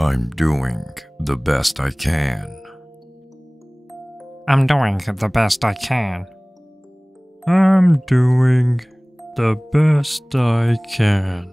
I'm doing the best I can. I'm doing the best I can. I'm doing the best I can.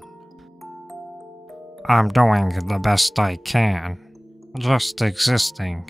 I'm doing the best I can. Just existing.